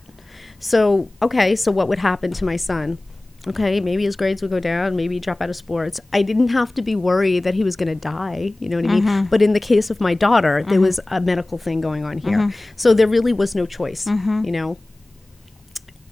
So okay, so what would happen to my son? Okay, maybe his grades would go down, maybe he'd drop out of sports. I didn't have to be worried that he was going to die, you know what I mean? But in the case of my daughter, there was a medical thing going on here. So there really was no choice, you know?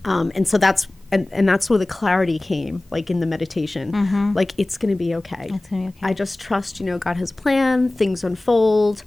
Um, and so that's and, and that's where the clarity came like in the meditation. Like it's going to be okay. It's gonna be okay. i just trust you know god has a plan things unfold.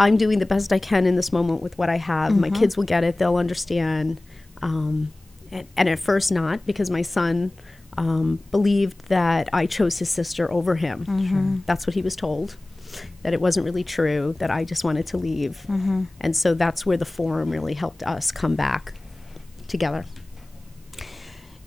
I'm doing the best i can in this moment with what i have. My kids will get it. They'll understand. Um, and, and at first not because my son um, believed that i chose his sister over him. That's what he was told that it wasn't really true that i just wanted to leave. And so that's where the forum really helped us come back together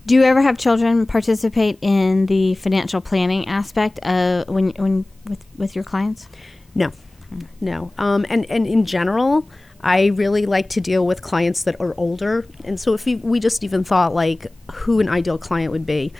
Do you ever have children participate in the financial planning aspect of when when with with your clients? No, no. Um, and and in general, I really like to deal with clients that are older. And so if we, we just even thought like who an ideal client would be.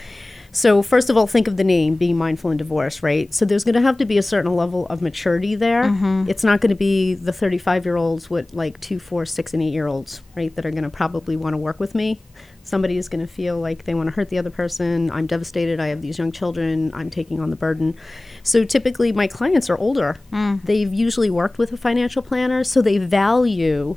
So first of all, think of the name being mindful in divorce, right? So there's going to have to be a certain level of maturity there. Mm-hmm. It's not going to be the 35 year olds with like two, four, six, and eight year olds, right? That are going to probably want to work with me. Somebody is going to feel like they want to hurt the other person. I'm devastated. I have these young children. I'm taking on the burden. So typically, my clients are older. Mm. They've usually worked with a financial planner, so they value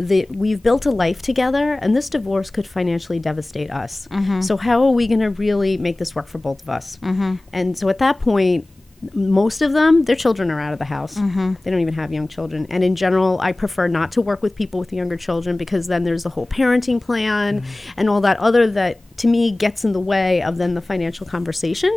that we've built a life together, and this divorce could financially devastate us. Mm-hmm. So, how are we going to really make this work for both of us? Mm-hmm. And so, at that point, most of them, their children are out of the house. Mm-hmm. They don't even have young children. And in general, I prefer not to work with people with younger children because then there's the whole parenting plan and all that other that to me gets in the way of then the financial conversation.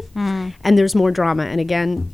And there's more drama. And again,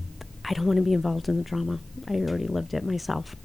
I don't want to be involved in the drama. I already lived it myself.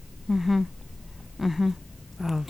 Wow.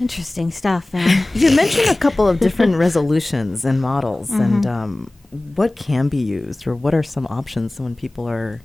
Interesting stuff, man. You mentioned a couple of different resolutions and models, and Mm-hmm. um, what can be used, or what are some options when people are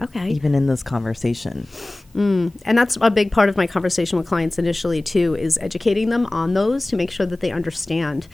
Okay. even in this conversation. And that's a big part of my conversation with clients initially, too, is educating them on those to make sure that they understand.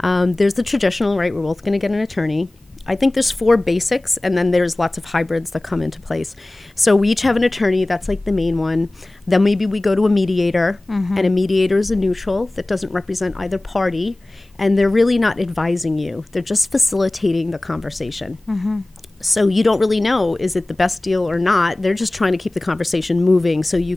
Um, there's the traditional, right? We're both going to get an attorney. I think there's four basics, and then there's lots of hybrids that come into place. So we each have an attorney, that's like the main one. Then maybe we go to a mediator, mm-hmm. and a mediator is a neutral that doesn't represent either party, and they're really not advising you, they're just facilitating the conversation. Mm-hmm. So you don't really know is it the best deal or not. They're just trying to keep the conversation moving so you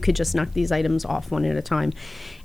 could just knock these items off one at a time.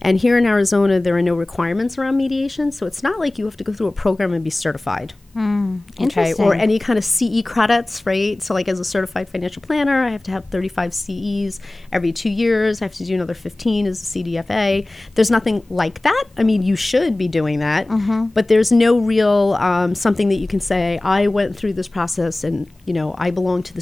And here in Arizona, there are no requirements around mediation, so it's not like you have to go through a program and be certified. Okay, Interesting. or any kind of CE credits, right? So, like as a certified financial planner, I have to have 35 CEs every two years. I have to do another 15 as a CDFA. There's nothing like that. I mean, you should be doing that, but there's no real um, something that you can say, I went through this process and, you know, I belong to the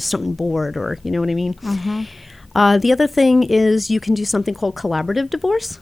certain board, or, you know what I mean? Uh, the other thing is you can do something called collaborative divorce.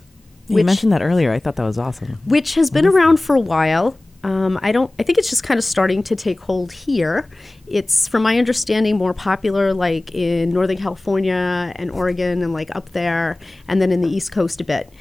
You mentioned that earlier. I thought that was awesome. which has been around for a while. Um, I don't. I think it's just kind of starting to take hold here. It's, from my understanding, more popular like in Northern California and Oregon and like up there, and then in the East Coast a bit.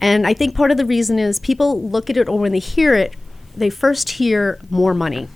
And I think part of the reason is people look at it or when they hear it, they first hear more money.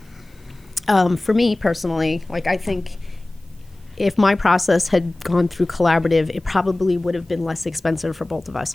Um, for me personally, like I think if my process had gone through collaborative, it probably would have been less expensive for both of us.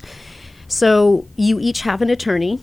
So you each have an attorney,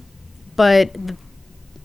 but the,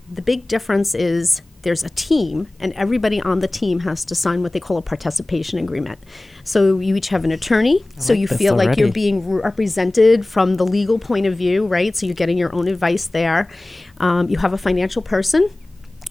the big difference is there's a team, and everybody on the team has to sign what they call a participation agreement. So you each have an attorney, so like you feel like you're being represented from the legal point of view, right? So you're getting your own advice there. Um, you have a financial person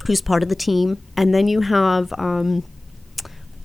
who's part of the team, and then you have um,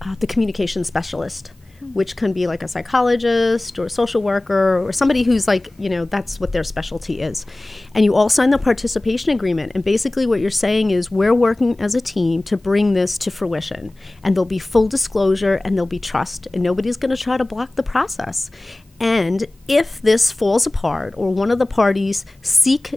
uh, the communication specialist, which can be like a psychologist or a social worker or somebody who's like, you know, that's what their specialty is. And you all sign the participation agreement. And basically, what you're saying is, we're working as a team to bring this to fruition. And there'll be full disclosure and there'll be trust, and nobody's going to try to block the process. And if this falls apart or one of the parties seek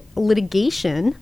litigation,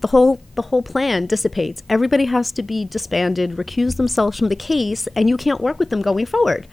the whole the whole plan dissipates. Everybody has to be disbanded, recuse themselves from the case, and you can't work with them going forward.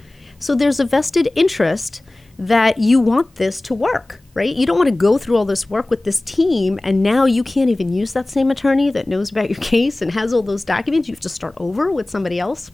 So there's a vested interest that you want this to work, right? You don't want to go through all this work with this team and now you can't even use that same attorney that knows about your case and has all those documents. You have to start over with somebody else.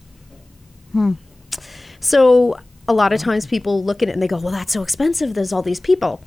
Hmm. So a lot of times people look at it and they go, well, that's so expensive. There's all these people.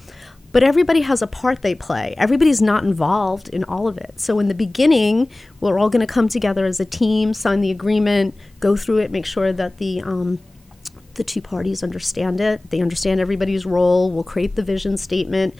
But everybody has a part they play. Everybody's not involved in all of it. So in the beginning, we're all going to come together as a team, sign the agreement, go through it, make sure that the um, the two parties understand it. They understand everybody's role. We'll create the vision statement.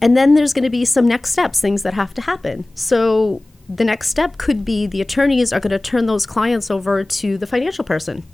And then there's going to be some next steps, things that have to happen. So the next step could be the attorneys are going to turn those clients over to the financial person.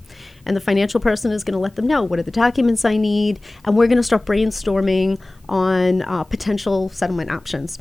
And the financial person is going to let them know what are the documents I need. And we're going to start brainstorming on uh, potential settlement options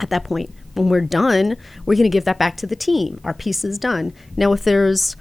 at that point. When we're done, we're going to give that back to the team. Our piece is done. Now, if there's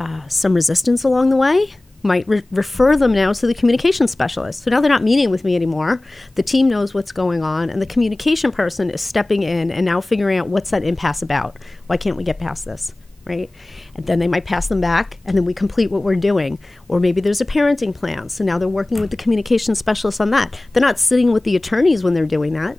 uh, some resistance along the way, might re- refer them now to the communication specialist. So now they're not meeting with me anymore. The team knows what's going on, and the communication person is stepping in and now figuring out what's that impasse about. Why can't we get past this? Right? And then they might pass them back, and then we complete what we're doing. Or maybe there's a parenting plan. So now they're working with the communication specialist on that. They're not sitting with the attorneys when they're doing that.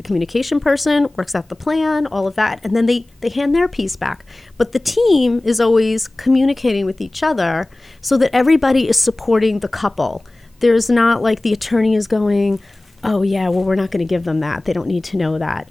The communication person works out the plan, all of that, and then they, they hand their piece back. But the team is always communicating with each other so that everybody is supporting the couple. There's not like the attorney is going, oh, yeah, well, we're not going to give them that. They don't need to know that.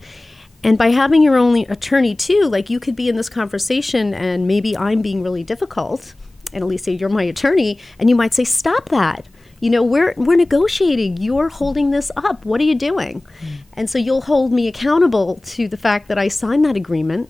And by having your only attorney too, like you could be in this conversation and maybe I'm being really difficult, and Elisa, you're my attorney, and you might say, stop that you know we're we're negotiating. You're holding this up. What are you doing? And so you'll hold me accountable to the fact that i signed that agreement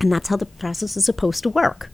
and that's how the process is supposed to work.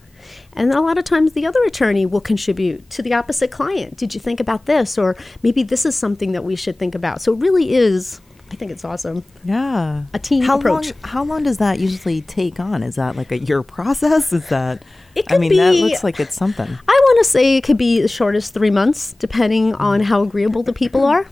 And a lot of times the other attorney will contribute to the opposite client. Did you think about this? Or maybe this is something that we should think about. So it really is i think it's awesome Yeah. A team how approach. Long, how long does that usually take on? Is that like a year process? Is that? It I could mean, that be- looks like it's something. I want to say it could be as short as three months, depending on how agreeable the people are.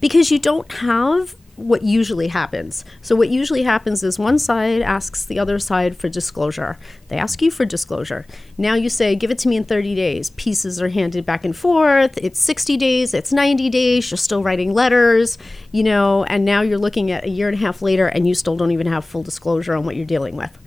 Because you don't have what usually happens. So what usually happens is one side asks the other side for disclosure. They ask you for disclosure. Now you say, "Give it to me in 30 days." Pieces are handed back and forth. It's 60 days, it's 90 days. You're still writing letters, you know, and now you're looking at a year and a half later and you still don't even have full disclosure on what you're dealing with.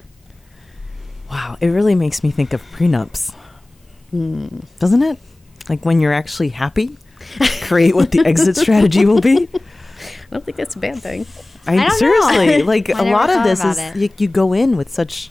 Wow, it really makes me think of prenups. Hmm. Doesn't it? Like when you're actually happy, create what the exit strategy will be. I don't think that's a bad thing. I, I don't know. seriously like I a lot of this is you, you go in with such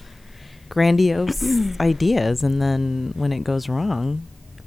grandiose ideas, and then when it goes wrong,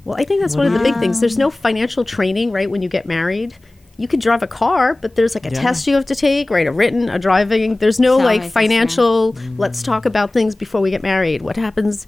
Well, I think that's one of the big things. There's no financial training, right, when you get married. You could drive a car, but there's like a Yeah. test you have to take, right? A written, a driving. There's no So like financial, Mm. let's talk about things before we get married. What happens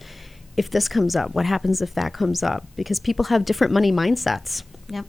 if this comes up? What happens if that comes up? Because people have different money mindsets. Yep.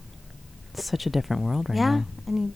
it's such a different world right yeah. now. I mean,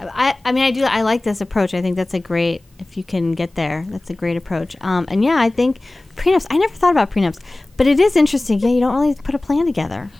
I, I mean, I do. I like this approach. I think that's a great. If you can get there, that's a great approach. Um, and yeah, I think prenups. I never thought about prenups, but it is interesting. Yeah, you don't really put a plan together,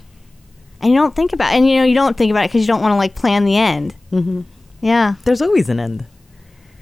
and you don't think about. And you know, you don't think about it because you don't want to like plan the end. Mm-hmm. Yeah. There's always an end.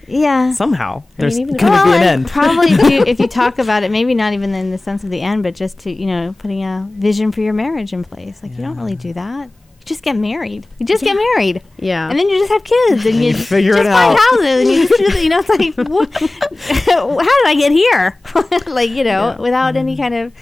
Yeah. Somehow there's even if- going to be an end. probably if you, if you talk about it, maybe not even in the sense of the end, but just to you know putting a vision for your marriage in place. Like you don't really do that. You just get married. You just get married. Yeah. And then you just have kids, and you, figure just it buy out. houses, and you just do you know, it's like, what, how did I get here? like you know, without any mm-hmm. kind of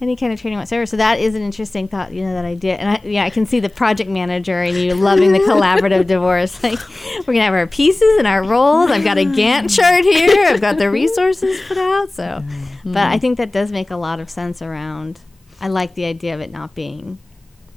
any kind of training whatsoever. So that is an interesting thought, you know, that I did, and I, yeah, I can see the project manager and you loving the collaborative divorce. Like we're gonna have our pieces and our roles. I've got a Gantt chart here. I've got the resources put out. So, but I mm-hmm. think that does make a lot of sense around. I like the idea of it not being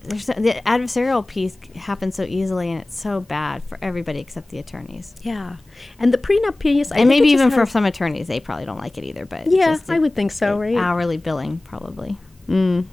there's so- the adversarial piece happens so easily and it's so bad for everybody except the attorneys Yeah. And the prenup piece, I and think it maybe just even for has- some attorneys they probably don't like it either but Yeah, just I would think so, right? hourly billing probably Mm.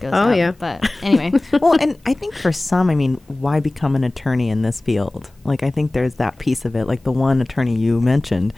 goes Oh, up. yeah. but anyway well, and I think for some, I mean, why become an attorney in this field? Like, I think there's that piece of it. Like the one attorney you mentioned,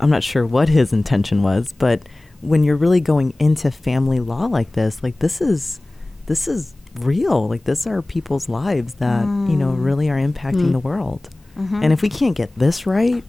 I'm not sure what his intention was, but when you're really going into family law like this, like this is, this is real. Like this are people's lives that you know really are impacting Mm. the world. Mhm. And if we can't get this right,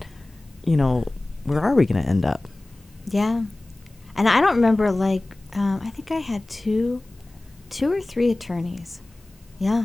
you know, where are we going to end up? yeah and i don't remember like um, i think i had two two or three attorneys yeah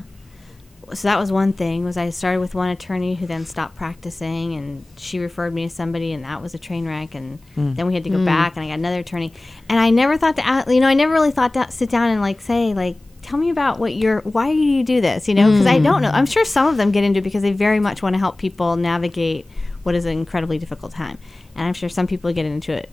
so that was one thing was i started with one attorney who then stopped practicing and she referred me to somebody and that was a train wreck and Mm. then we had to go back and i got another attorney and i never thought to ask, you know i never really thought to sit down and like say like tell me about what you're why do you do this you know because i don't know i'm sure some of them get into it because they very much want to help people navigate what is an incredibly difficult time and i'm sure some people get into it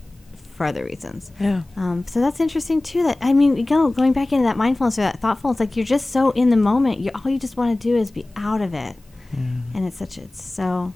for other reasons Yeah. um, so that's interesting too. That I mean, you go going back into that mindfulness or that thoughtfulness, like you're just so in the moment. You all you just want to do is be out of it, and it's such it's so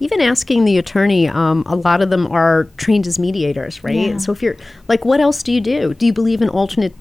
even asking the attorney, um, a lot of them are trained as mediators, right? Yeah. So if you're like, what else do you do? Do you believe in alternate,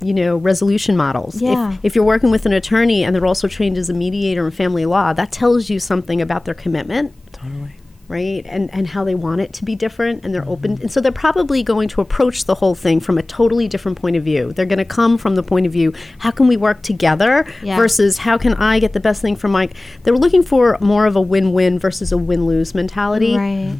you know, resolution models? Yeah. If, if you're working with an attorney and they're also trained as a mediator in family law, that tells you something about their commitment Totally. Right? And and how they want it to be different and they're open and so they're probably going to approach the whole thing from a totally different point of view. They're going to come from the point of view how can we work together Yeah. versus how can i get the best thing for my they're looking for more of a win-win versus a win-lose mentality. Right.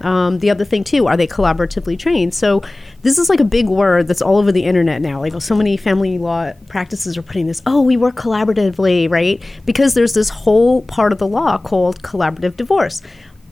um, the other thing too are they collaboratively trained? So this is like a big word that's all over the internet now. Like so many family law practices are putting this oh we work collaboratively right? Because there's this whole part of the law called collaborative divorce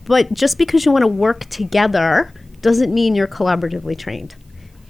but just because you want to work together doesn't mean you're collaboratively trained.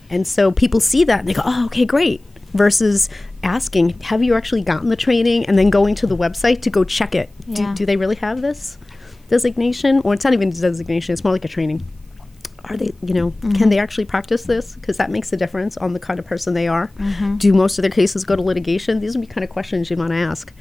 And so people see that and they go oh okay great versus asking have you actually gotten the training? and then going to the website to go check it. Yeah. do, do they really have this designation? Or it's not even a designation it's more like a training. Are they you know can mm-hmm. they actually practice this? Because that makes a difference on the kind of person they are. Mm-hmm. Do most of their cases go to litigation? These would be kind of questions you want to ask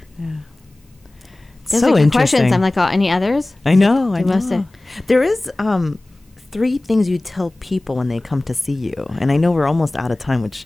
those so are good interesting. questions. I'm like, oh, any others? I know. I know. have- There is um, three things you tell people when they come to see you, and I know we're almost out of time. Which,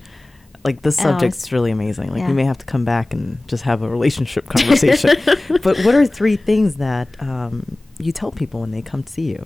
like, this Oh, subject's really amazing. Like, yeah. we may have to come back and just have a relationship conversation. but what are three things that um, you tell people when they come to see you?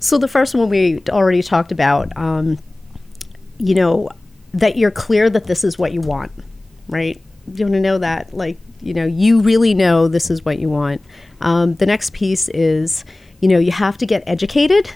So the first one we already talked about, um, you know, that you're clear that this is what you want, right? You want to know that, like, you know, you really know this is what you want. Um, the next piece is, you know, you have to get educated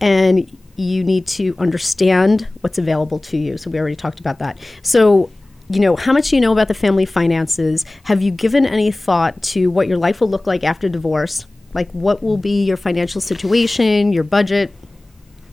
and you need to understand what's available to you. So we already talked about that. So, you know, how much do you know about the family finances? Have you given any thought to what your life will look like after divorce? Like, what will be your financial situation, your budget?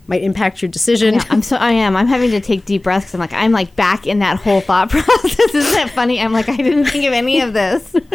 Might impact your decision. Yeah, I'm so I am. I'm having to take deep breaths because I'm like I'm like back in that whole thought process. Isn't that funny? I'm like I didn't think of any of this.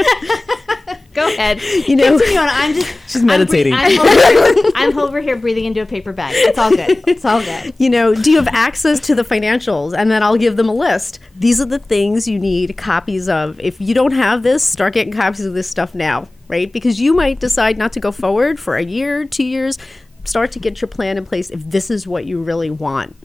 Go ahead. You know-. I'm just She's meditating. I'm, over, I'm over here breathing into a paper bag. It's all good. It's all good. you know, do you have access to the financials? And then I'll give them a list. These are the things you need copies of. If you don't have this, start getting copies of this stuff now, right? Because you might decide not to go forward for a year, two years. Start to get your plan in place if this is what you really want.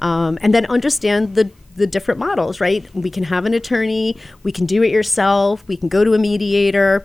Um, and then understand the the different models, right? We can have an attorney, we can do it yourself, we can go to a mediator,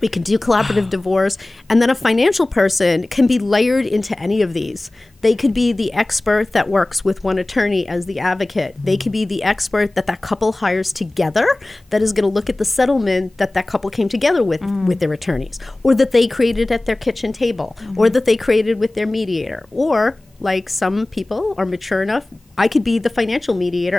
we can do collaborative divorce. And then a financial person can be layered into any of these. They could be the expert that works with one attorney as the advocate. They could be the expert that that couple hires together that is going to look at the settlement that that couple came together with mm. with their attorneys or that they created at their kitchen table or mm. that they created with their mediator or like some people are mature enough i could be the financial mediator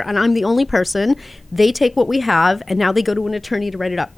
and i'm the only person they take what we have and now they go to an attorney to write it up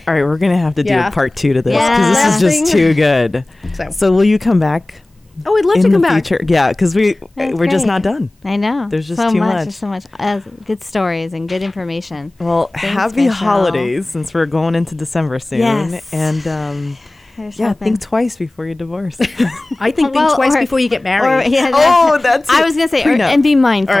All right, we're gonna have to do Yeah. a part two to this Yeah. because this is Laughing. just too good. So- So, will you come back oh i'd love in to the come back future? Yeah, because we That's we're just great. not done. I know. There's just so too much. much. There's so much uh, good stories and good information. Well, Thanks, happy Michelle. holidays since we're going into December soon. Yes. And um, There's yeah, something. think twice before you divorce. i think Well, think twice or- before you get Or, married yeah, Oh, that's I it. was gonna say, or, Prenup. and be mindful. All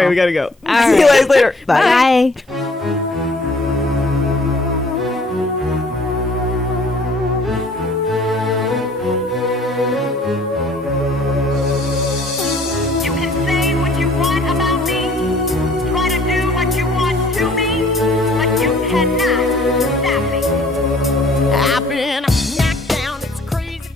right, we gotta go. All See you right. guys later. Bye. Bye.